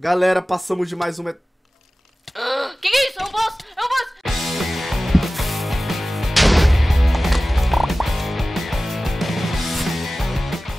Galera, passamos de mais uma. Que que é isso? É um boss! É um boss!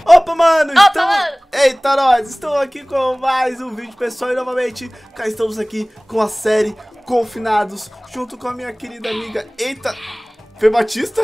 Opa, mano! Opa, estamos... mano! Eita, nós! Estou aqui com mais um vídeo, pessoal, e novamente cá estamos aqui com a série Confinados, junto com a minha querida amiga. Eita! Foi Batista?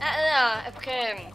Ah, não, é porque tem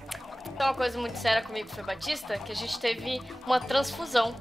uma coisa muito séria comigo, foi Batista, que a gente teve uma transfusão.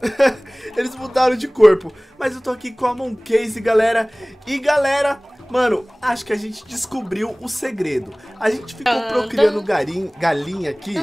Eles mudaram de corpo. Mas eu tô aqui com a Moncase, galera. E galera, mano, acho que a gente descobriu o segredo. A gente ficou procriando garim, galinha aqui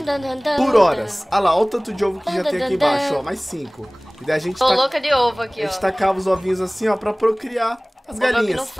por horas. Olha lá, olha o tanto de ovo que já tem aqui embaixo, ó. Mais cinco. E daí a gente, Tô tá, louca de ovo a aqui, ó. gente tacava os ovinhos assim, ó, pra procriar as galinhas.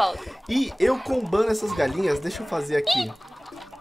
E eu combando essas galinhas, deixa eu fazer aqui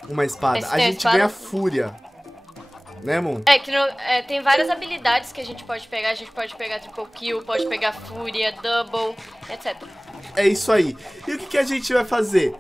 uma espada. A a gente ganha fúria. Né, Mon? É que no- é, tem várias habilidades que a gente pode pegar. A gente pode pegar triple kill, pode pegar fúria, double, etc. É isso aí. E o que, que a gente vai fazer?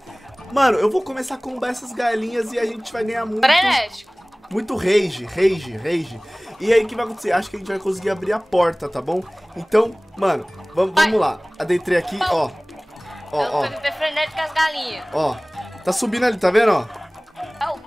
Mano, eu vou começar a combar essas galinhas e a gente vai ganhar muito, Frenético. muito rage, rage, rage. E aí o que vai acontecer? Acho que a gente vai conseguir abrir a porta, tá bom? Então, mano, vamos, Vai. vamos lá. Adentrei aqui, ó. Ó, eu ó, tô hiper frenético com as galinhas. ó. Tá subindo ali, tá vendo, ó?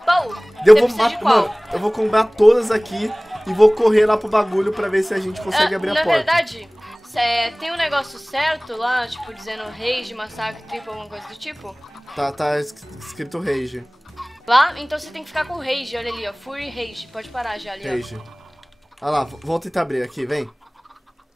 Pau. Eu Você vou, precisa de ma- qual? mano, eu vou combar todas aqui e vou correr lá pro bagulho pra ver se a gente consegue Ah, abrir na a porta. verdade, é, tem um negócio certo lá, tipo, dizendo rage, massacre, triple, alguma coisa do tipo. Tá, tá es- escrito rage. Lá, então você tem que ficar com rage, olha ali, ó. Fury rage. Pode parar já ali, Rage. Olha lá, v- vamos tentar abrir aqui, vem.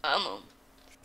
ó. Vamos.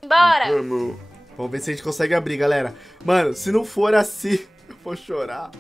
Embora! Vamos. Vamos ver se a gente consegue abrir, galera. Mano, se não for assim, eu vou chorar.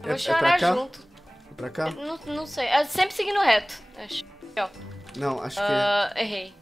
Eu vou é chorar pra cá? junto. É pra cá? Não, não sei. É sempre seguindo reto. Acho. Aqui, ó. Não, acho que Ah, errei.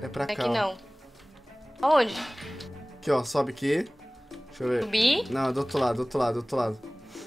é pra cá. Aqui ó. não. Aonde? Aqui, ó, sobe aqui. Deixa eu ver. Subir? Não, do outro lado, do outro lado, do outro lado.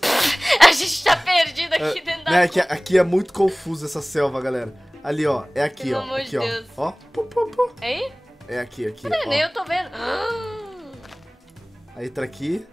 A gente tá perdido aqui É, dentro da né, aqui, aqui é muito confuso essa selva, galera. Ali, ó, é aqui, Pelo ó. amor aqui, de ó. Deus. Ó, pô, pô, pô. Aí? É aqui, aqui. É, nem eu tô vendo. Ah, Aí entra aqui.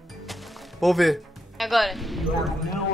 Vamos ver. Agora.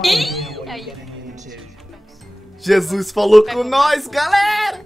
Ih, aí. Jesus falou com o- nós, galera!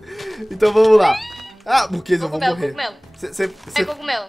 Então vamos lá. Ah, Buquês, eu vou morrer. cogumelo. Cê, cê, É cogumelo.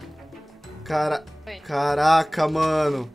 Cara. Oi. Caraca, mano.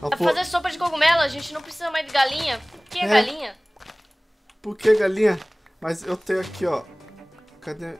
A Pra fazer sopa de cogumelo, a gente não precisa mais de galinha. Quem é, É. galinha? Por que, galinha? Mas eu tenho aqui, ó. Cadê?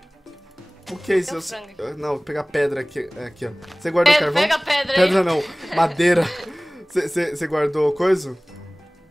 Por que isso? Tem um Eu- não, vou pegar pedra aqui, é, aqui, ó. Você guardou Pega, carvão? pega pedra aí. Pedra não, madeira. Você guardou coisa?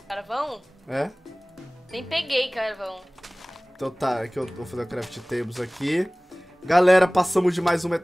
Carvão? É? Nem peguei carvão. Então tá, aqui eu vou fazer o craft tables aqui. Galera, passamos de mais uma.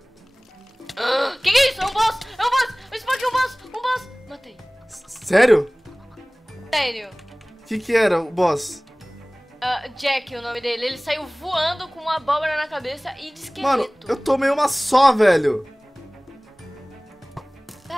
Que que é isso? É um boss! É um boss! Spock é um boss! Um boss! Matei. Sério? Sério. O que que era o boss? Ah, Jack, o nome dele. Ele saiu voando com uma abóbora na cabeça e de esqueleto. Mano, eu tomei uma só, velho.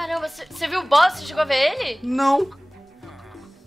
Caramba, você viu o boss? Você chegou a ver ele? Não.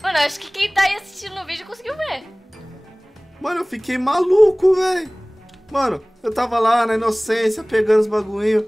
Mano, acho que quem tá aí assistindo no vídeo conseguiu ver. Mano, eu fiquei maluco, velho. Mano, eu tava lá na inocência, pegando os bagulhinhos.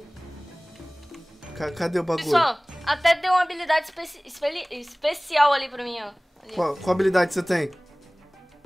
Ca- cadê o bagulho? Pessoal, até deu uma habilidade especi- especial ali pra mim, ó. Ali. Qual, qual habilidade você tem?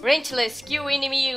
Rangeless, kill enemy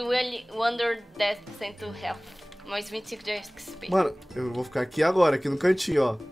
death to health. Mais 25 de XP. Mano, eu vou ficar aqui agora, aqui no cantinho, ó.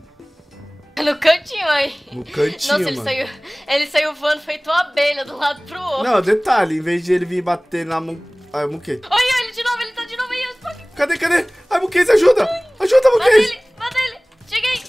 No cantinho aí. No cantinho, Nossa, ele mano. saiu, ele saiu voando feito uma abelha um lado pro outro. Não, detalhe, em vez de ele vir bater na mão... Ai, Muquês. Olha ele de novo, ele tá de novo aí. Cadê, cadê? Ai, Muquês, ajuda! Ajuda, Mata Muquês! ele, mata ele. Cheguei.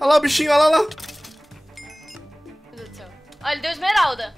Olha lá o bichinho, olha lá, olha lá. Meu Deus do céu. Olha, ele deu esmeralda.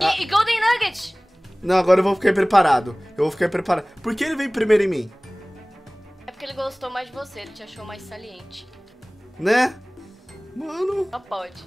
E, Ah. e Golden Nugget. Não, agora eu vou ficar preparado. Eu vou ficar preparado. Por que ele veio primeiro em mim? É porque ele gostou mais de você, ele te achou mais saliente. Né? Mano... Só pode.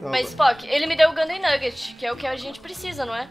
Não, Mas, Spock, ele me deu o Golden Nugget, que é o que a gente precisa, não é?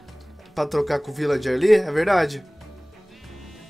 Pra trocar com o Villager ali? É verdade?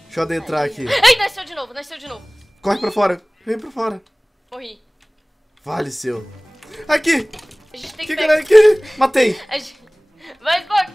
Deixa eu adentrar aqui. Ei, nasceu de novo, nasceu de novo. Corre pra fora. Vem pra fora. Morri. Vale, seu. Aqui! A gente tem que Que pegar... aqui! Matei! A gente... Vai, Spock.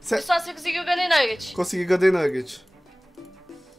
Cê- Pessoal, você conseguiu o Golden Nugget. Consegui Golden Nugget.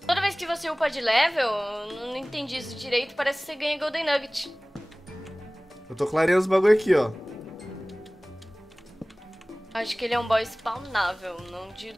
Toda vez que você upa de level, eu não entendi isso direito, parece que você ganha Golden Nugget. Eu tô clareando os bagulho aqui, ó. Acho que ele é um boy spawnável, não de...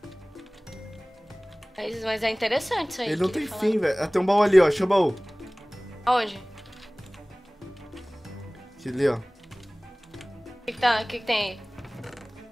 Mas, mas é interessante isso aí. Ele não tem fala. fim, velho. Ah, Tem um baú ali, ó. Deixa o baú. Aonde? Aqui ali, ó. O que, que, tá, o que, que tem aí?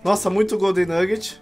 Nossa, muito Golden Nugget.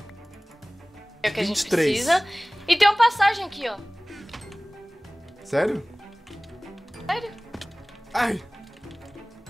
É o que a gente 23. precisa. E tem uma passagem aqui, ó. Sério? Sério? Ai.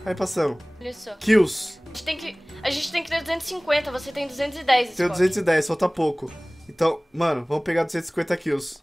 Aí passamos. Olha só. Kills. A gente tem que, a gente tem que ter 250, você tem 210. Tenho Spock. 210, falta pouco. Então, mano, vamos pegar 250 kills.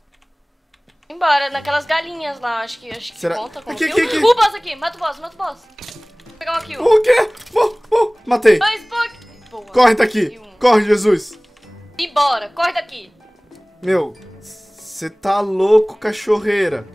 Embora, naquelas galinhas lá, acho que, acho que Será- conta como Aqui, kill. aqui, aqui. O boss aqui, mata o boss, mata o boss. Vou pegar uma kill. O quê? Oh, oh, matei. Boa. Corre daqui. Um. Corre, Jesus. E bora, corre daqui. Meu, você tá louco, cachorreira.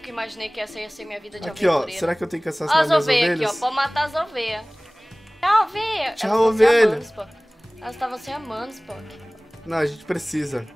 Nunca imaginei que essa ia ser minha vida de Aqui, ó. aventureira. Será que eu tenho que Ó assassinar as ovelhas ovelhas? aqui, ó. Pode matar as ovelhas. Tchau, ovelha. Tchau, ovelha. Elas estavam se amando, Spock. Não, a gente precisa.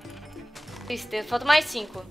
Tristeza. Falta mais cinco.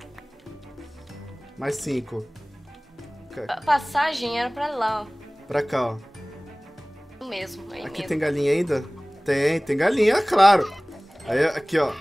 Mais cinco. A passagem era pra lá, ó. Pra cá, ó. Isso mesmo. Aí Aqui mesmo. tem galinha ainda? Tem, tem galinha, claro. Aí, aqui, ó.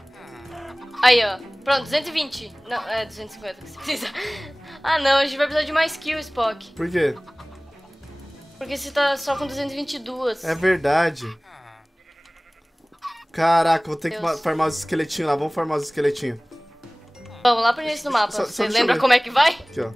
Aí, ó. Pronto, 220. Não, é 250 que você precisa. Ah, não. A gente vai precisar de mais kill, Spock. Por quê? Porque você tá só com 222. É verdade. Caraca, vou ter que Deus. ma- farmar os esqueletinhos lá. Vamos farmar os esqueletinhos. Vamos lá pro início do mapa. Só- só Você eu lembra como é que vai? Aqui, ó.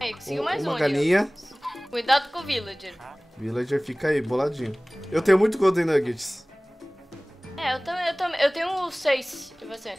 Aí, conseguiu Um- mais um uma ali, ó. galinha. Cuidado com o villager. Villager fica aí, boladinho. Eu tenho muito Golden Nuggets. É, eu também, eu também. Eu tenho seis. E você?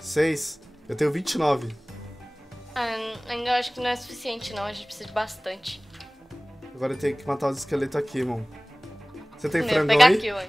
Seis. Eu tenho 29. Ah, ainda acho que não é suficiente, não. A gente precisa de bastante. Agora eu tenho que matar os esqueletos aqui, irmão. Você tem pegar aí? aqui, ué.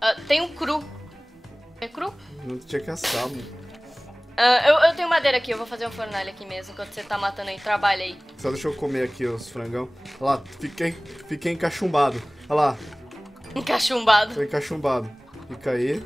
Ah, tem um cru. É cru? Não tinha que assar, mano. Ah, eu, eu tenho madeira aqui, eu vou fazer um fornalha aqui mesmo, enquanto você tá matando aí. Trabalha aí. Só deixa eu comer aqui os frangão. Olha lá, fiquei, fiquei encachumbado. Olha lá, Encachumbado. tô encachumbado. Fica aí.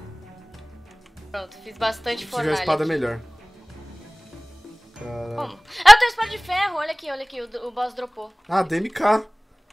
Pronto, fiz bastante Se tiver fornalha. espada aqui. melhor. Como? Ah, eu tenho espada de ferro, olha aqui, olha aqui, o, o boss dropou. Ah, DMK.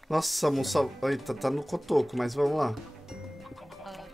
Nossa, moça. Ai, tá, tá no cotoco, mas vamos lá.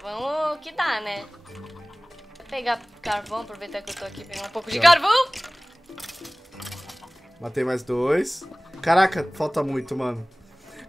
Vamos que dá, né? Vou pegar carvão, aproveitar que eu tô aqui, pegar um pouco de Tá. carvão. Matei mais dois. Caraca, falta muito, mano.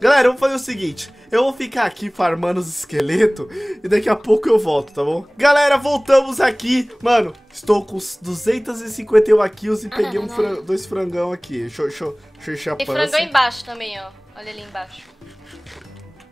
Galera, eu vou fazer o seguinte. Eu vou ficar aqui farmando os esqueletos e daqui a pouco eu volto, tá bom? Galera, voltamos aqui. Mano, estou com os 251 kills e peguei um fran- dois frangão aqui. Deixa, eu- deixa, deixa eu encher a Tem pança. frangão embaixo também, ó. Olha ali embaixo.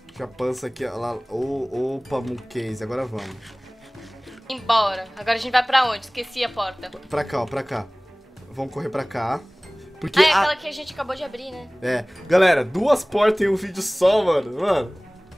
Deixa a pança aqui, ó lá. Opa, Mooncase, agora vamos. Embora. Agora a gente vai pra onde? Esqueci a porta. Pra cá, ó, pra cá. Vamos correr pra cá. Porque Ah, é a- aquela que a gente acabou de abrir, né? É, galera, duas portas em um vídeo só, mano. Mano.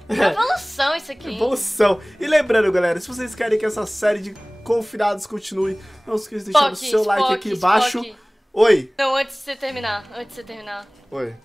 É evolução isso aqui. Evolução. E lembrando, galera, se vocês querem que essa série de confinados continue, não esqueça de deixar o Spock, seu like Spock, aqui embaixo. Spock. Oi. Não, antes de você terminar. Antes de você terminar. Oi.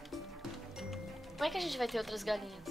Como é que a gente vai ter outras galinhas?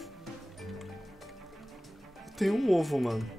Tem um ovo, mano.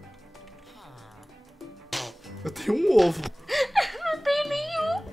Eu tenho um ovo. Não tem nenhum.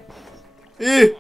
Ih!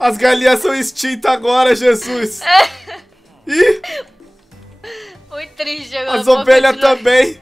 As galinhas são extintas agora, Jesus! Ih! Foi triste agora. As ovelhas também!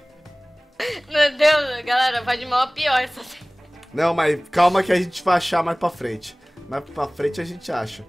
Meu Deus, galera, vai de mal a pior essa série. Não, mas calma que a gente vai achar mais pra frente. Mais pra frente a gente acha.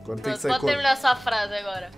Agora tem que Pronto, sair pode com... terminar sua frase agora.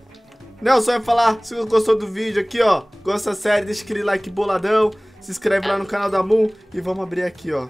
Nelson vai falar, se você gostou do vídeo aqui, ó, gosta da série, deixa aquele like boladão, se inscreve lá no canal da Moon e vamos abrir aqui, ó.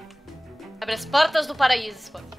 Abre as portas do paraíso, Spock.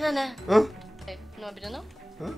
Não, não. Hã? É, Não abriu, não? Hã?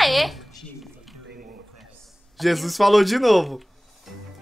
Aê! Jesus falou de novo.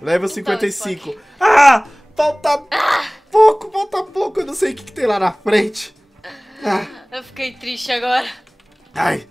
Level Então, 55. Ah! Falta pouco, falta pouco, eu não sei o que, que tem lá na frente. Ah, Eu fiquei triste agora. ai.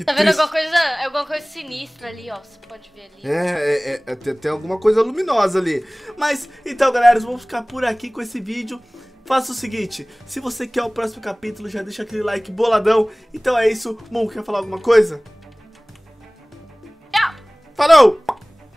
Que Tá vendo triste. alguma coisa? Alguma coisa sinistra ali, ó. Você pode ver ali. É, é, é, é, tem, tem alguma coisa luminosa ali. Mas, então, galera, vamos ficar por aqui com esse vídeo. Faça o seguinte, se você quer o próximo capítulo, já deixa aquele like boladão. Então é isso. Moon, quer falar alguma coisa? Tchau! Falou!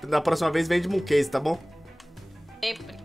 Da próxima vez vem de Mooncase, tá bom? Sempre.